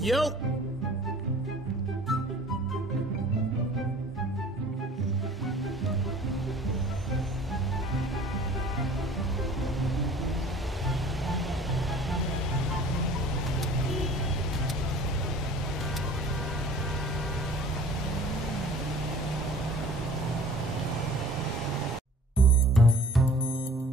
Yo!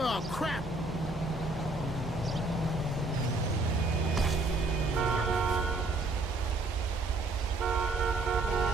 Oh, crap!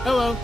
Hello.